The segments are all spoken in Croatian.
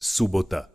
Subota.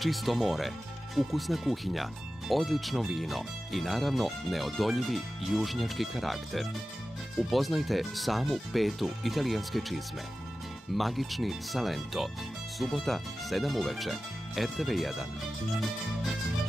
Čisto more, ukusna kuhinja, odlično vino i naravno neodoljivi južnjački karakter. Upoznajte samu petu italijanske čizme. Magični Salento. Subota, 7 uveče. RTV1.